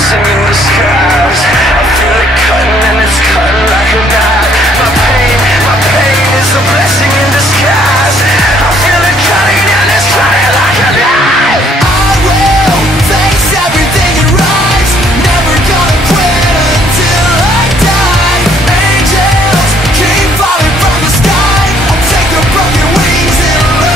singing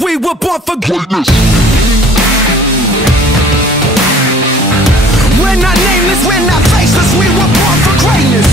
we were born for greatness. We're not nameless, we're not faceless, we were born for greatness.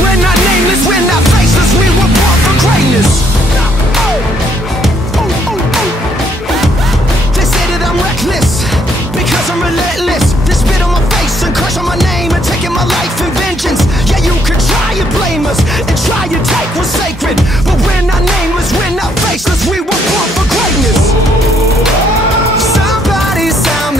We're not nameless, we're not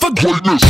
for Greatness.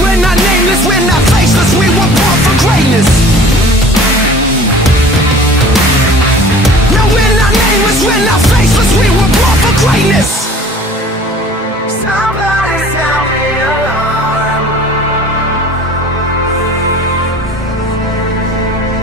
We're not nameless, we're not faceless, we were born for greatness. No, we're not nameless, we're not faceless, we were born for greatness. Somebody sound the alarm.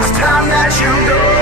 It's time that you know.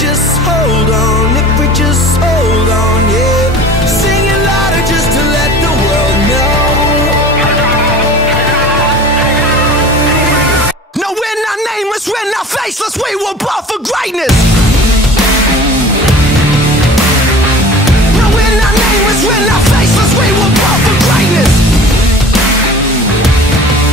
Just hold on, if we just hold on, yeah. Sing it louder just to let the world know. No, we're not nameless, we're not faceless We were born for greatness. No, we're not nameless, we're not faceless We were born for greatness.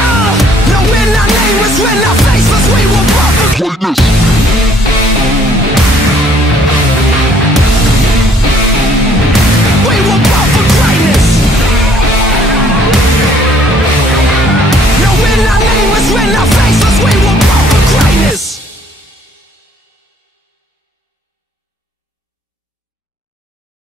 Ah, No, we're not nameless, we're not faceless We were born for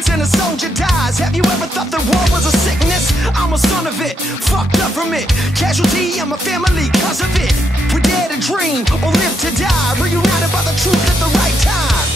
bleeds and a soldier dies. Have you ever thought that war was a sickness? I'm a son of it, fucked up from it. Casualty in my family cause of it. We dare to dream or live to die. Reunited by the truth at the right time.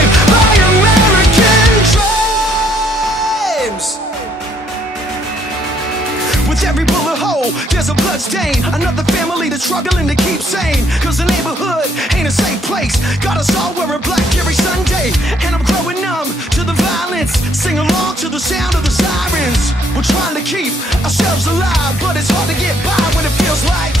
Place. Got us all wearing black every Sunday. And I'm growing numb to the violence. Sing along to the sound of the sirens. We're trying to keep ourselves alive, but it's hard to get by when it feels like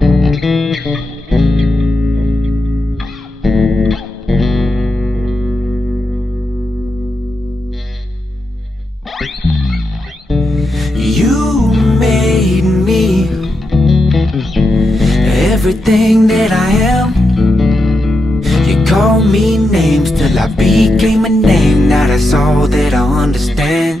everything that I am. You call me names till I became a name. Now that's all that I understand.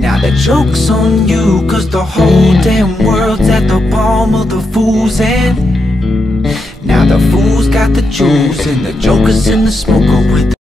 Now the joke's on you Cause the whole damn world's at the palm of the fool's hand. Now the fool's got the jewels And the joker's in the smoker with